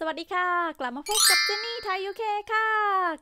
สวัสดีค่ะ กลับมาพบกับเจนนี่ไทยยูเคค่ะ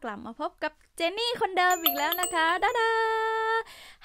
กลับมาพบกับเจนนี่คนเดิมอีกแล้วนะคะดาดา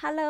ฮัลโหล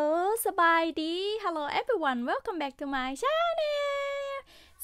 สบายดี Hello everyone welcome back to my channel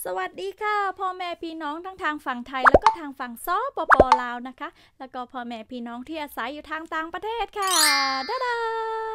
สวัสดีค่ะพ่อแม่พี่น้องทั้งทางฝั่งไทย แล้วก็ทางฝั่งสปป.ลาวนะคะ แล้วก็พ่อแม่พี่น้องที่อาศัยอยู่ทางต่างประเทศค่ะดาดา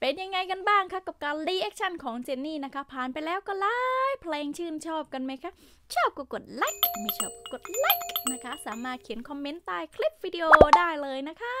เป็นยังไงกันบ้างคะกับการ reaction ของเจนนี่นะคะ ผ่านไปแล้วก็ไลค์เพลงชื่นชอบกันไหมคะ ชอบก็กดไลค์ไม่ชอบก็กดไลค์นะคะ สามารถเขียนคอมเมนต์ใต้คลิปวิดีโอได้เลยนะคะ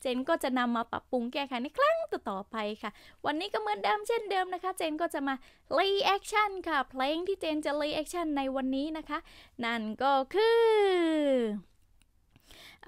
เจนก็จะนำมาปรับปรุงแก้ไขในครั้งต่อๆไปค่ะ วันนี้ก็เหมือนเดิมเช่นเดิมนะคะ เจนก็จะมา reaction ค่ะ เพลงที่เจนจะ reaction ในวันนี้นะคะ นั่นก็คือ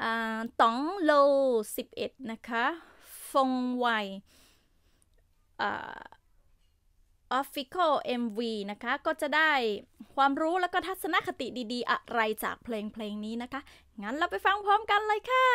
อ่า TONGFLOW11 นะคะ ฟังไว Official MV นะคะ ก็จะได้ความรู้แล้วก็ทัศนคติดีๆ อะไรจากเพลงเพลงนี้นะคะ งั้นเราไปฟังพร้อมกันเลยค่ะ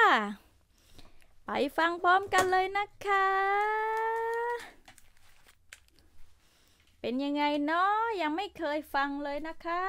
ไปฟังพร้อมกันเลยนะคะ เป็นยังไงเนาะยังไม่เคยฟังเลยนะคะ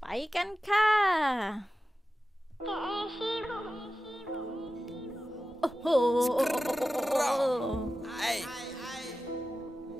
ไปกันค่ะ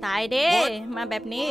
ตายเด้ มาแบบนี้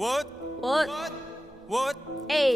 วุฒโอ๊ยวุฒเอ้ย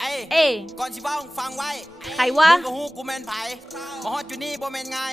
ไอ้เอ้ยก่อนสิเว้าฟังไว้ใครวะมึงก็ฮู้กูแม่นไผมาฮอดอยู่นี่บ่แม่นง่าย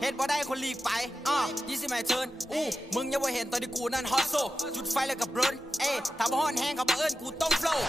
เฮ็ดบ่ได้คนลีกไปอ้อยี่สิแม่เชิญอู้มึงยังบ่เห็นตอนที่กูนั่นฮอตโซจุดไฟแล้วกับเบิร์นเอ้ถ้าบ่ฮอดแห้งเขาบ่เอิ้นกูต้องโฟลว์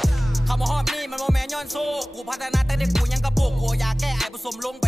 คำว่าฮอดนี่มันบ่แม่นย้อนโซกูพัฒนาแต่เด็กกูยังกระโปงกูอยากแก้ไอผสมลงไป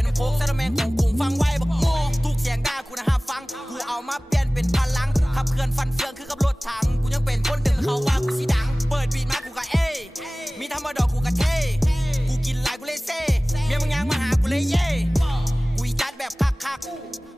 อนฟันเฟืองคือกับรถถัง กูยังเป็นคนดึงเขาว่ากูสีดัง เปิดบีดมากูกะเอมีธรรมดอกกูกะเท กูกินหลายกูเลยเซ่เมียมึงยังมาหากูเลยเย่กูอีจัดแบบคักคัก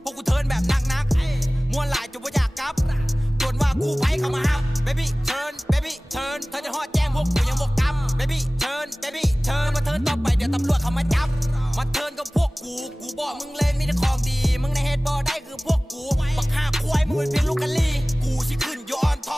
พวกกูเทินแบบนักนักๆมวนหลายจนบ่อยากกลับจนว่ากูไปเข้ามาฮับ baby turn baby turn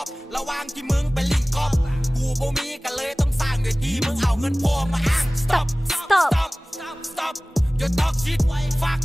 อยู่ออนท็อประหว่างที่มึงไปลิงกอบกูบ่มีกันเลยต้องสร้างด้วยทีมึงเอาเงินพองมาอ้าง stop Stop stop stop stop your talk shit fuck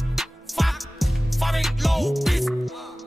fuck fucking low bitch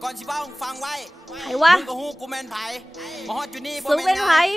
ก่อนสิเว้าฟังไว้ใครวะมึงก็ฮู้กูแม่นไผมาฮอดอยู่นี่บ่สูงเป็นไผง่าย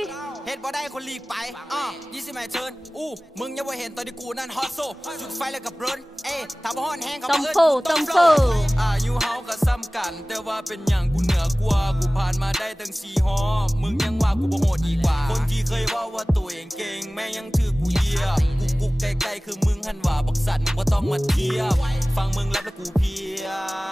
เฮ็ดบ่ได้คนลีกไปอ้อยี่สิแม่เชิญอู้มึงยังบ่เห็นตอนที่กูนั่นฮอตโซจุดไฟแล้วกับเบิร์นเอ้ถ้าบ่ฮอดแห้งเขาต้องบ่เอิ้นโฟกูต้องโฟ flow อายุเฮาก็ซ้ำกัน แต่ว่าเป็นอย่างกูเหนือกว่ากูผ่านมาได้ตั้งสี่หอมึงยังว่ากูบ่โหดดีกว่า คนที่เคยว่าว่าตัวเองเก่งแม่งยังถือกูเหยียบกูกุกไกลๆคือมึงหันว่าบักสัตว์มึงบ่ต้องมาเทียบฟังมึงแล้วแล้วกูเพลีย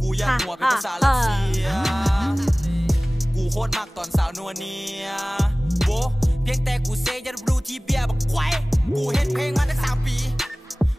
กูอยากหัวเป็นภาษารัสเซียกู โคตรมากตอนสาวนัวเนียโวเพียงแต่กูเซยันรู้ที่เบียบักควกูเฮ็ดเพลงมาตั้งสามปี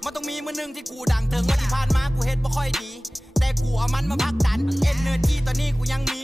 มันต้องมีมือหนึ่งที่กูดังเถิงว่าที่ผ่านมากูเฮ็ดบ่ค่อยดี แต่กูเอามันมาพักดันเอ็นเนอร์จีตอนนี้กูยังมี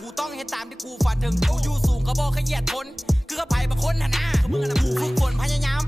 กูต้องเฮ็ดตามที่กูฝันถึงกูอยู่สูงเขาบอกขยียดทนคือเขาไผ่บางคนหนหน้าคือมึงอะนะกูฝึกฝนพยายาม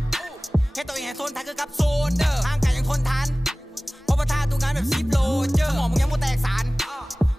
เฮ็ดตัวเองให้ทนทานคือกับโซนเด้อทางไกายยังทนทานเพราะประทาตัวงานแบบซิปโลเจอสมองมึงยังบ่แตกสาร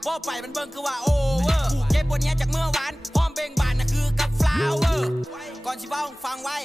ว่าไปมันเบิ่งคือว่าโอเวอร์ วเก็บบนเนี้ยจากเมื่อวานพร้อมเบ่งบานน่ะคือกับฟลาวเวอร์ก่อนสิเว้าฟังไว้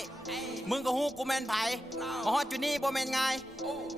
มึงก็ฮู้กูแมนไผ่มาฮอดอยู่นี่บ่แมนไง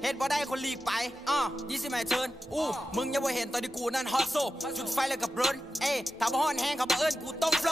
เฮ็ดบ่ได้คนหลีกไปอ้อยี่สิบแม่เชิญอู้มึงยังบ่เห็นตอนที่กูนั่นฮอตโซจุดไฟแล้วกับเบิร์นเอ้ถ้าบ่ฮอดแห้งเขาบ่เอิ้นกูต้องโฟ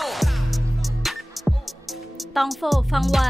ต้องโฟฟังไว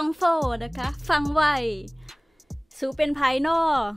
ต้องโฟนะคะ ฟังไวสูเป็นภายนอก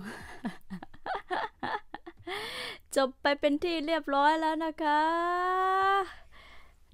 จบไปเป็นที่เรียบร้อยแล้วนะคะ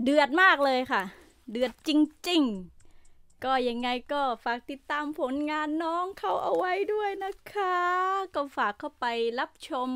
เดือดมากเลยค่ะ เดือดจริง ๆ ก็ยังไงก็ฝากติดตามผลงานน้องเขาเอาไว้ด้วยนะคะ ก็ฝากเข้าไปรับชม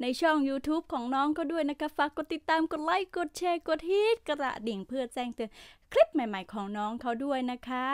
ในช่อง YouTube ของน้องก็ด้วยนะคะ ฝากกดติดตามกดไลค์กดแชร์กดฮิตกระดิ่งเพื่อแจ้งเตือนคลิปใหม่ๆของน้องเขาด้วยนะคะ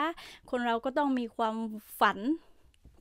คนเราก็ต้องมีความฝัน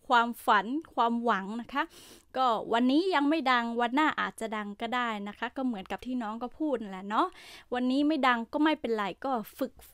ความฝันความหวังนะคะ ก็วันนี้ยังไม่ดังวันหน้าอาจจะดังก็ได้นะคะ ก็เหมือนกับที่น้องก็พูดแหละเนาะวันนี้ไม่ดังก็ไม่เป็นไรก็ฝึกฝ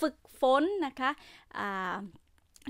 ฝึกฝนนะคะ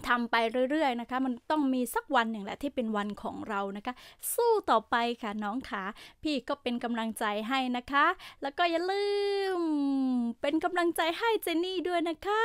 ทำไปเรื่อยๆนะคะ มันต้องมีสักวันหนึ่งแหละที่เป็นวันของเรานะคะ สู้ต่อไปค่ะน้องขาพี่ก็เป็นกำลังใจให้นะคะ แล้วก็อย่าลืมเป็นกำลังใจให้เจนนี่ด้วยนะคะ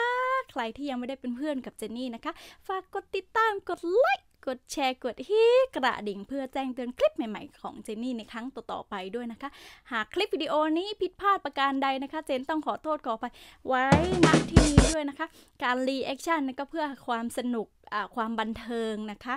ใครที่ยังไม่ได้เป็นเพื่อนกับเจนนี่นะคะ ฝากกดติดตามกดไลค์ กดแชร์กดฮีกระดิ่งเพื่อแจ้งเตือนคลิปใหม่ๆของเจนนี่ในครั้งต่อๆไปด้วยนะคะ หากคลิปวิดีโอนี้ผิดพลาดประการใดนะคะ เจนต้องขอโทษขออภัยไว้ณที่นี้ด้วยนะคะ การ reaction ก็เพื่อความสนุกความบันเทิงนะคะ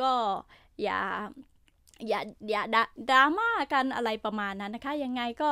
ก็อย่า อย่าอย่าดราม่ากันอะไรประมาณนั้นนะคะ ยังไงก็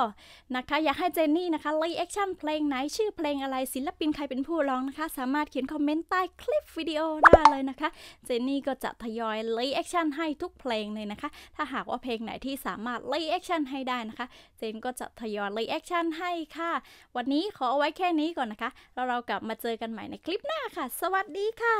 นะคะ อยากให้เจนนี่นะคะ reaction เพลงไหนชื่อเพลงอะไรศิลปินใครเป็นผู้ร้องนะคะ สามารถเขียนคอมเมนต์ใต้คลิปวิดีโอได้เลยนะคะ เจนนี่ก็จะทยอย reaction ให้ทุกเพลงเลยนะคะ ถ้าหากว่าเพลงไหนที่สามารถ reaction ให้ได้นะคะ เจนก็จะทยอย reaction ให้ค่ะ วันนี้ขอเอาไว้แค่นี้ก่อนนะคะแล้วเรากลับมาเจอกันใหม่ในคลิปหน้าค่ะ สวัสดีค่ะ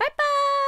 บ๊ายบาย